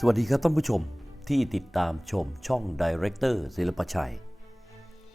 สวัสดีครับท่านผู้ชมที่ติดตามชมช่องดีเรคเตอร์ศิลปชัย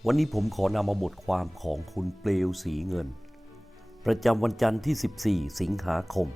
วันนี้ผมขอนำมาบทความของคุณเปลวสีเงิน ประจำวันจันทร์ที่ 14 สิงหาคม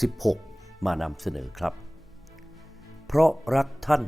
2566 มานำเสนอครับ เพราะรักท่าน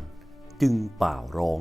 จึงป่าร้อง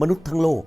มนุษย์ทั้งโลก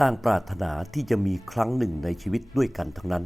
ต่างปรารถนาที่จะมีครั้งหนึ่งในชีวิตด้วยกันทั้งนั้น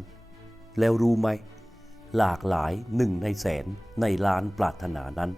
แล้วรู้ไหม หลากหลายหนึ่งในแสนในล้านปรารถนานั้น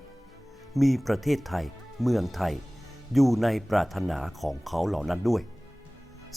มีประเทศไทยเมืองไทยอยู่ในปรารถนาของเขาเหล่านั้นด้วย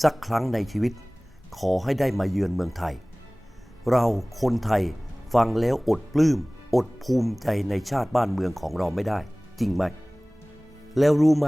สักครั้งในชีวิตขอให้ได้มาเยือนเมืองไทย เราคนไทยฟังแล้วอดปลื้ม อดภูมิใจในชาติบ้านเมืองของเราไม่ได้ จริงไหม แล้วรู้ไหม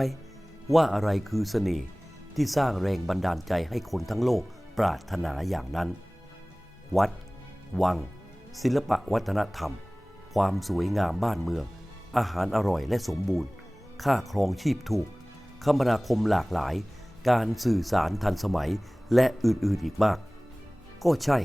ว่าอะไรคือเสน่ห์ที่สร้างแรงบันดาลใจให้คนทั้งโลกปรารถนาอย่างนั้น วัด วัง ศิลปะวัฒนธรรม ความสวยงามบ้านเมือง อาหารอร่อยและสมบูรณ์ ค่าครองชีพถูก คมนาคมหลากหลาย การสื่อสารทันสมัยและอื่นๆอีกมาก ก็ใช่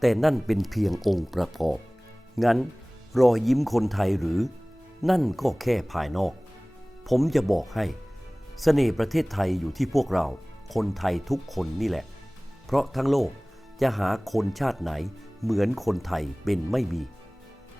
แต่นั่นเป็นเพียงองค์ประกอบ งั้นรอยยิ้มคนไทยหรือ นั่นก็แค่ภายนอก ผมจะบอกให้เสน่ห์ประเทศไทยอยู่ที่พวกเรา คนไทยทุกคนนี่แหละ เพราะทั้งโลก จะหาคนชาติไหนเหมือนคนไทยเป็นไม่มี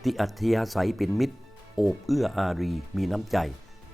ที่อัธยาศัยเป็นมิตร โอบเอื้ออารีมีน้ำใจ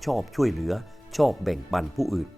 ชอบช่วยเหลือ ชอบแบ่งปันผู้อื่น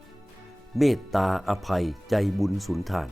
เมตตาอภัยใจบุญสุนทาน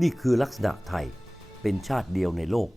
นี่คือลักษณะไทยเป็นชาติเดียวในโลก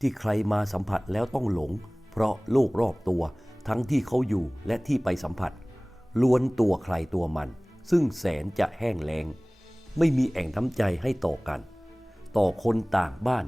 ที่ใครมาสัมผัสแล้วต้องหลง เพราะโลกรอบตัวทั้งที่เขาอยู่และที่ไปสัมผัส ล้วนตัวใครตัวมัน ซึ่งแสนจะแห้งแล้ง ไม่มีแอ่งน้ำใจให้ต่อกัน ต่อคนต่างบ้าน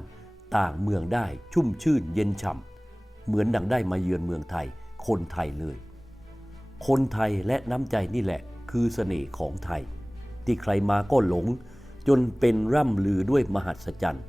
ต่างเมืองได้ชุ่มชื่นเย็นฉ่ำเหมือนดังได้มาเยือนเมืองไทย คนไทยเลย คนไทยและน้ำใจนี่แหละ คือเสน่ห์ของไทย ที่ใครมาก็หลง จนเป็นร่ำลือด้วยมหัศจรรย์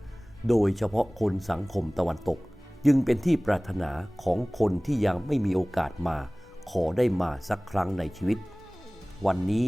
โดยเฉพาะคนสังคมตะวันตก จึงเป็นที่ปรารถนาของคนที่ยังไม่มีโอกาสมา ขอได้มาสักครั้งในชีวิต วันนี้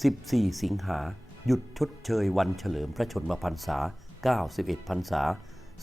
14 สิงหาหยุดชดเชยวันเฉลิมพระชนมพรรษา 91พรรษา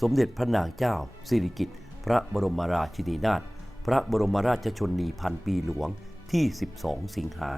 สมเด็จพระนางเจ้า สิริกิติ์พระบรมราชินีนาถพระบรมราชชนนีพันปีหลวงที่ 12 สิงหา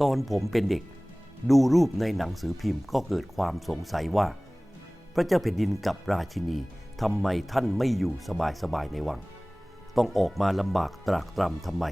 ตอนผมเป็นเด็กดูรูปในหนังสือพิมพ์ก็เกิดความสงสัยว่า พระเจ้าแผ่นดินกับราชินีทำไมท่านไม่อยู่สบายๆในวัง ต้องออกมาลำบากตรากตรำทำไม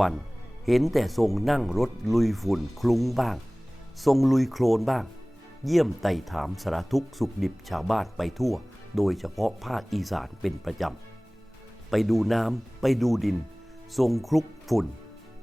วันๆเห็นแต่ทรงนั่งรถลุยฝุ่นคลุ้งบ้าง ทรงลุยโคลนบ้าง เยี่ยมไต่ถามสารทุกสุขดิบชาวบ้านไปทั่ว โดยเฉพาะภาคอีสานเป็นประจำ ไปดูน้ำไปดูดิน ทรงคลุกฝุ่น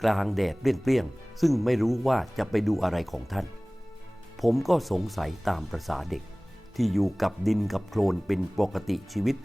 กลางแดดเปรี้ยงๆ ซึ่งไม่รู้ว่าจะไปดูอะไรของท่าน ผมก็สงสัยตามประษาเด็ก ที่อยู่กับดินกับโคลนเป็นปกติชีวิต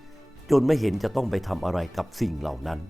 จนไม่เห็นจะต้องไปทำอะไรกับสิ่งเหล่านั้น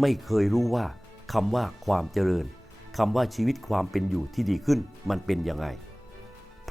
ไม่เคยรู้ว่าคำว่าความเจริญคำว่าชีวิตความเป็นอยู่ที่ดีขึ้นมันเป็นยังไง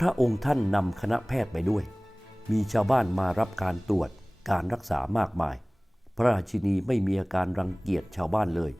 พระองค์ท่านนำคณะแพทย์ไปด้วย มีชาวบ้านมารับการตรวจการรักษามากมาย พระราชินีไม่มีอาการรังเกียจชาวบ้านเลย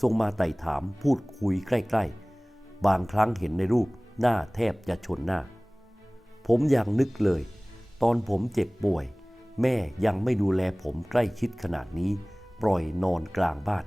ทรงมาไต่ถามพูดคุยใกล้ๆ บางครั้งเห็นในรูปหน้าแทบจะชนหน้า ผมยังนึกเลย ตอนผมเจ็บป่วย แม่ยังไม่ดูแลผมใกล้ชิดขนาดนี้ ปล่อยนอนกลางบ้าน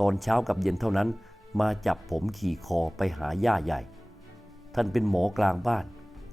ตอนเช้ากับเย็นเท่านั้นมาจับผมขี่คอไปหาย่าใหญ่ ท่านเป็นหมอกลางบ้าน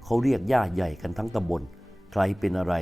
เขาเรียกย่าใหญ่กันทั้งตำบล ใครเป็นอะไร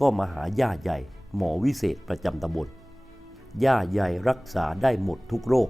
ก็มาหาย่าใหญ่ หมอวิเศษประจำตำบล ย่าใหญ่รักษาได้หมดทุกโรค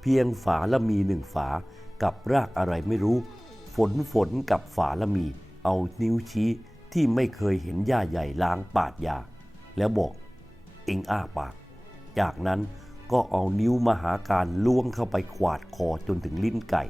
เพียงฝาละมีหนึ่งฝากับรากอะไรไม่รู้ ฝนฝนกับฝาละมี เอานิ้วชี้ที่ไม่เคยเห็นย่าใหญ่ล้างปาดยา แล้วบอกเอ็งอ้าปาก จากนั้นก็เอานิ้วมหาการล้วงเข้าไปขวาดคอจนถึงลิ้นไก่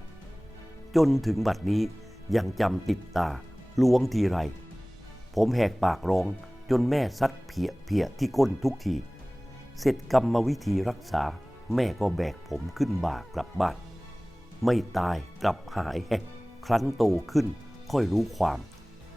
จนถึงบัดนี้ยังจำติดตา ล้วงทีไร ผมแหกปากร้องจนแม่ซัดเพียเพียที่ก้นทุกที เสร็จกรรมวิธีรักษาแม่ก็แบกผมขึ้นบ่ากลับบ้าน ไม่ตายกลับหายแฮะครั้นโตขึ้นค่อยรู้ความ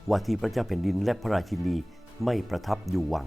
ว่าที่พระเจ้าแผ่นดินและพระราชินีไม่ประทับอยู่วัง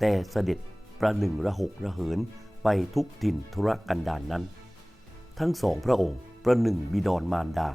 แต่เสด็จประหนึ่งระหกระเหินไปทุกถิ่นธุรกันดารนนั้น ทั้งสองพระองค์ประหนึ่งบิดรมารดา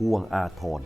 ห่วงอาทร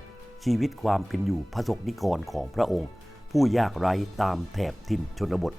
ชีวิตความเป็นอยู่พระสกนิกรของพระองค์ ผู้ยากไร้ตามแถบถิ่นชนบท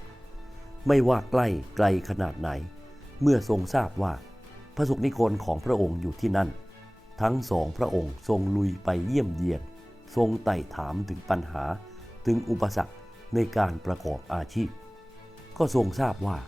ไม่ว่าใกล้ไกลขนาดไหน เมื่อทรงทราบว่าพระสุนิกรของพระองค์อยู่ที่นั่น ทั้งสองพระองค์ทรงลุยไปเยี่ยมเยียน ทรงไต่ถามถึงปัญหาถึงอุปสรรคในการประกอบอาชีพ ก็ทรงทราบว่า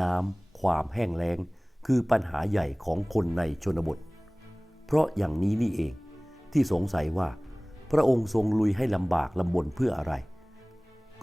น้ำความแห้งแล้งคือปัญหาใหญ่ของคนในชนบท เพราะอย่างนี้นี่เองที่สงสัยว่า พระองค์ทรงลุยให้ลำบากลำบนเพื่ออะไร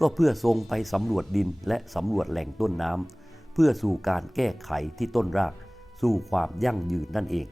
ก็เพื่อทรงไปสำรวจดินและสำรวจแหล่งต้นน้ำเพื่อสู่การแก้ไขที่ต้นราก สู่ความยั่งยืนนั่นเอง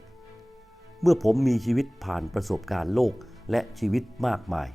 เมื่อผมมีชีวิตผ่านประสบการณ์โลกและชีวิตมากมาย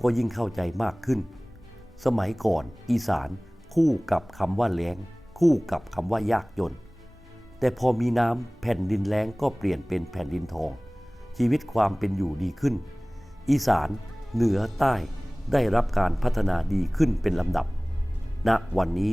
ก็ยิ่งเข้าใจมากขึ้น สมัยก่อนอีสานคู่กับคำว่าแล้ง คู่กับคำว่ายากจน แต่พอมีน้ำแผ่นดินแล้งก็เปลี่ยนเป็นแผ่นดินทอง ชีวิตความเป็นอยู่ดีขึ้น อีสาน เหนือใต้ได้รับการพัฒนาดีขึ้นเป็นลำดับ ณวันนี้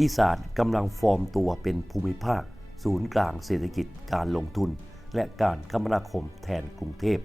อีสานกำลังฟอร์มตัวเป็นภูมิภาค ศูนย์กลางเศรษฐกิจการลงทุน และการคมนาคมแทนกรุงเทพ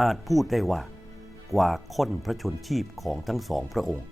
อาจพูดได้ว่ากว่าค้นพระชนชีพของทั้งสองพระองค์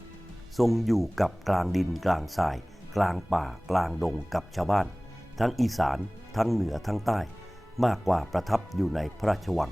ทรงอยู่กับกลางดินกลางทราย กลางป่ากลางดงกับชาวบ้าน ทั้งอีสานทั้งเหนือทั้งใต้ มากกว่าประทับอยู่ในพระราชวัง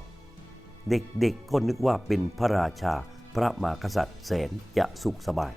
เด็กๆก็นึกว่าเป็นพระราชาพระมหากษัตริย์แสนจะสุขสบาย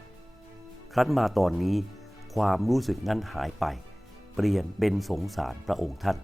ครั้นมาตอนนี้ความรู้สึกนั้นหายไป เปลี่ยนเป็นสงสารพระองค์ท่าน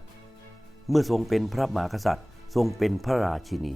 เมื่อทรงเป็นพระมหากษัตริย์ทรงเป็นพระราชินี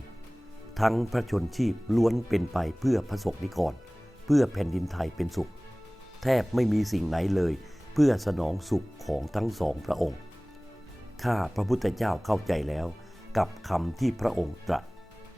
ทั้งพระชนชีพล้วนเป็นไปเพื่อพระสกนิกร เพื่อแผ่นดินไทยเป็นสุข แทบไม่มีสิ่งไหนเลย เพื่อสนองสุขของทั้งสองพระองค์ข้าพระพุทธเจ้าเข้าใจแล้วกับคำที่พระองค์ตรัส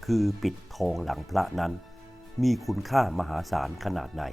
คือปิดทองหลังพระนั้น มีคุณค่ามหาศาลขนาดไหน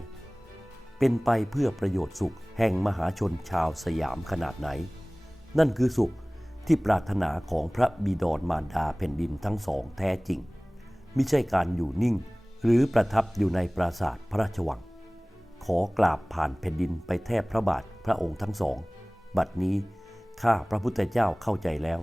เป็นไปเพื่อประโยชน์สุขแห่งมหาชนชาวสยามขนาดไหน นั่นคือสุขที่ปรารถนาของพระบิดรมารดาแผ่นดินทั้งสองแท้จริง ไม่ใช่การอยู่นิ่งหรือประทับอยู่ในปราสาทพระราชวัง ขอกราบผ่านแผ่นดินไปแทบพระบาทพระองค์ทั้งสอง บัดนี้ข้าพระพุทธเจ้าเข้าใจแล้ว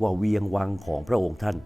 ว่าเวียงวังของพระองค์ท่าน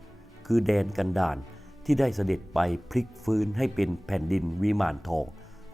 คือแดนกันดานที่ได้เสด็จไปพลิกฟื้นให้เป็นแผ่นดินวิมานทอง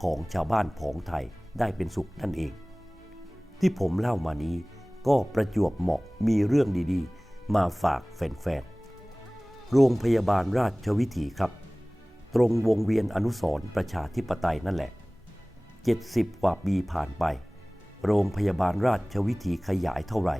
ของชาวบ้านผองไทยได้เป็นสุขนั่นเอง ที่ผมเล่ามานี้ก็ประจวบเหมาะมีเรื่องดีๆ มาฝากแฟนๆ โรงพยาบาลราชวิถีครับ ตรงวงเวียนอนุสร์ประชาธิปไตยนั่นแหละ 70 กว่าปีผ่านไป โรงพยาบาลราชวิถีขยายเท่าไหร่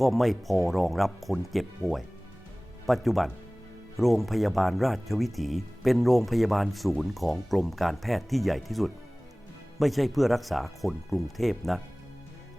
ก็ไม่พอรองรับคนเจ็บป่วย ปัจจุบัน โรงพยาบาลราชวิถี เป็นโรงพยาบาลศูนย์ของกรมการแพทย์ที่ใหญ่ที่สุด ไม่ใช่เพื่อรักษาคนกรุงเทพนะ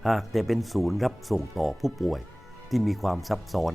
หากแต่เป็นศูนย์รับส่งต่อผู้ป่วยที่มีความซับซ้อน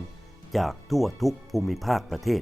จากทั่วทุกภูมิภาคประเทศ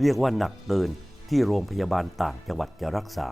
เรียกว่าหนักเกินที่โรงพยาบาลต่างจังหวัดจะรักษา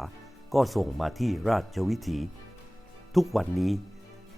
ก็ส่งมาที่ราชวิถี ทุกวันนี้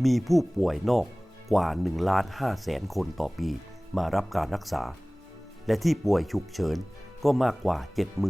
มีผู้ป่วยนอกกว่า1ล้าน5แสนคนต่อปีมารับการรักษา และที่ป่วยฉุกเฉินก็มากกว่า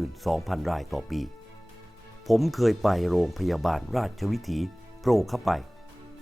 72,000 รายต่อปี ผมเคยไปโรงพยาบาลราชวิถีโผล่เข้าไป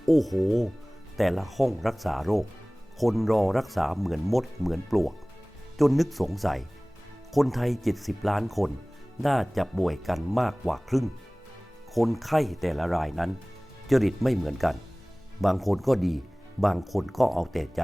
โอ้โห แต่ละห้องรักษาโรค คนรอรักษาเหมือนมดเหมือนปลวก จนนึกสงสัย คนไทย 70 ล้านคนน่าจะป่วยกันมากกว่าครึ่ง คนไข้แต่ละรายนั้น จริตไม่เหมือนกัน บางคนก็ดี บางคนก็เอาแต่ใจ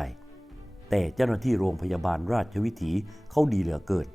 แต่เจ้าหน้าที่โรงพยาบาลราชวิถีเขาดีเหลือเกิน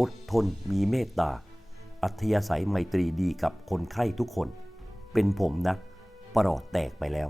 อดทนมีเมตตา อัธยาศัยไมตรีดีกับคนไข้ทุกคน เป็นผมนะ ประหลอดแตกไปแล้ว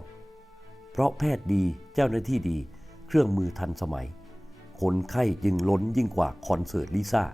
เพราะแพทย์ดีเจ้าหน้าที่ดี เครื่องมือทันสมัย คนไข้จึงล้นยิ่งกว่าคอนเสิร์ตลิซ่า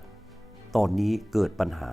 ตอนนี้เกิดปัญหา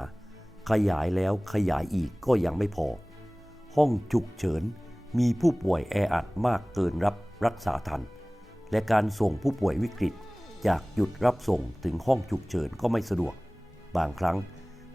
ขยายแล้วขยายอีกก็ยังไม่พอ ห้องฉุกเฉินมีผู้ป่วยแออัดมากเกินรับรักษาทัน และการส่งผู้ป่วยวิกฤตจากหยุดรับส่งถึงห้องฉุกเฉินก็ไม่สะดวก บางครั้ง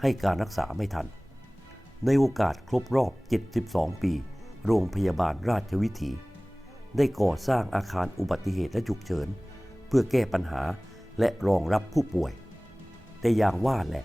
ให้การรักษาไม่ทัน ในโอกาสครบรอบ 72 ปี โรงพยาบาลราชวิถี ได้ก่อสร้างอาคารอุบัติเหตุและฉุกเฉิน เพื่อแก้ปัญหาและรองรับผู้ป่วย แต่อย่างว่าแหละ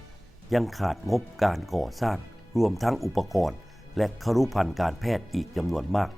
ยังขาดงบการก่อสร้างรวมทั้งอุปกรณ์ และครุพันธ์การแพทย์อีกจำนวนมาก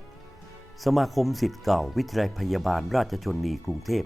สมาคมสิทธิ์เก่าวิทยาลัยพยาบาลราชชนนีกรุงเทพ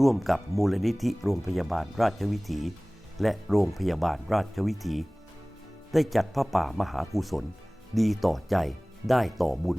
ร่วมกับมูลนิธิโรงพยาบาลราชวิถี และโรงพยาบาลราชวิถี ได้จัดพระป่ามหากุศล ดีต่อใจได้ต่อบุญ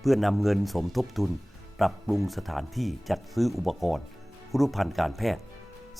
เพื่อนำเงินสมทบทุน ปรับปรุงสถานที่จัดซื้ออุปกรณ์คุรุภัณฑ์การแพทย์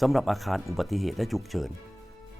สำหรับอาคารอุบัติเหตุและฉุกเฉิน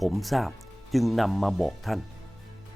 ผมทราบจึงนำมาบอกท่าน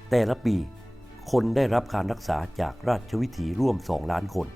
แต่ละปี คนได้รับการรักษาจากราชวิถีร่วม 2 ล้านคน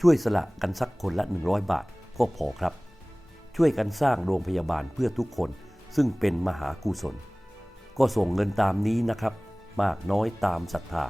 ช่วยสละกันสักคนละ 100 บาทก็พอครับ ช่วยกันสร้างโรงพยาบาลเพื่อทุกคนซึ่งเป็นมหากุศล ก็ส่งเงินตามนี้นะครับ มากน้อยตามศรัทธา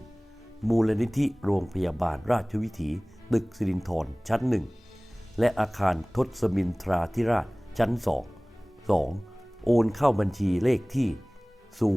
1. มูลนิธิโรงพยาบาลราชวิถีตึกสิรินธรชั้นหนึ่งและอาคารทศมินทราธิราชชั้นสอง 2. โอนเข้าบัญชีเลขที่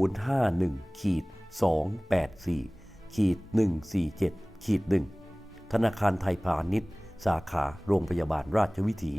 051ขีด 284ขีด147ขีด1ธนาคารไทยพาณิชย์ สาขาโรงพยาบาลราชวิถี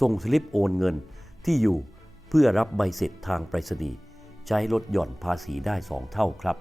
ส่งสลิปโอนเงินที่อยู่เพื่อรับใบเสร็จทางไปรษณีย์ใช้ลดหย่อนภาษีได้ 2 เท่าครับ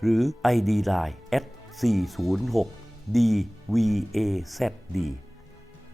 หรือ ID Line at 406 dvazd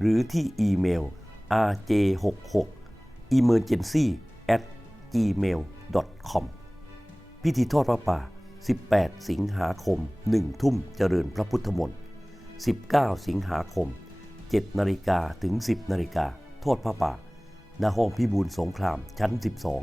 หรือที่อีเมล rj66 emergency at gmail com พิธีทอดพระป่า 18 สิงหาคม 1 ทุ่มเจริญพระพุทธมนต์ 19 สิงหาคม 7 นาฬิกาถึง 10 นาฬิกาทอดพระป่า ณ ห้องพิบูลสงครามชั้น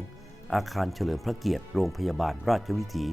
12 อาคารเฉลิมพระเกียรติโรงพยาบาลราชวิถี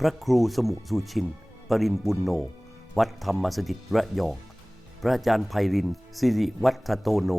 พระครูสมุสุชิน ปรินปุณโน วัดธรรมสถิตระยอง พระอาจารย์ไพรินสิริวัฒโตโน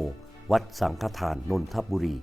วัดสังฆทานนนทบุรี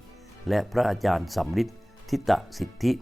และพระอาจารย์สำริดทิตสิทธิ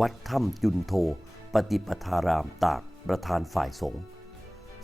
วัดถ้ำจุนโท ปฏิปทารามตากประธานฝ่ายสงฆ์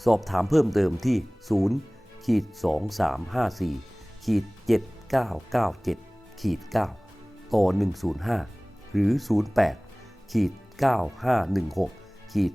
สอบถามเพิ่มเติมที่ 0 ขีด 2354 ขีด 7997 ขีด 9 ต่อ 105 หรือ 08 ขีด 9516 ขีด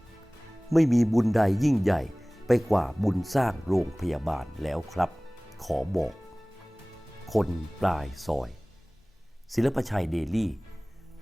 2660 ไม่มีบุญใดยิ่งใหญ่ไปกว่าบุญสร้างโรงพยาบาลแล้วครับ ขอบอก คนปลายซอย ศิลปชัยเดลี่